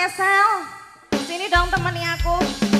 Kesel. Sini dong temani aku.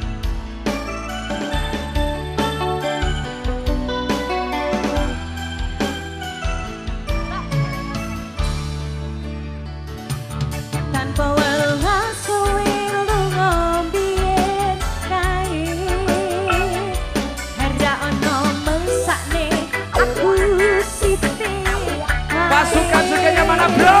Jakarta bro.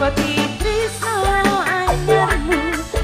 Putri Trisno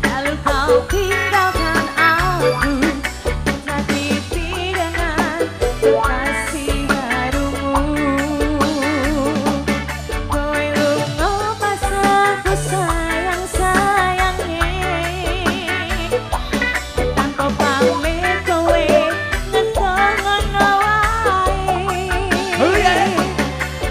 Kalau kau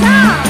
stop!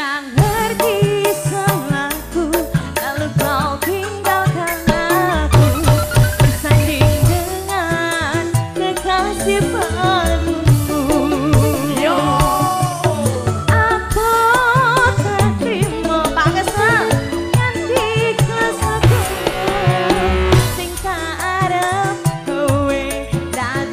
orang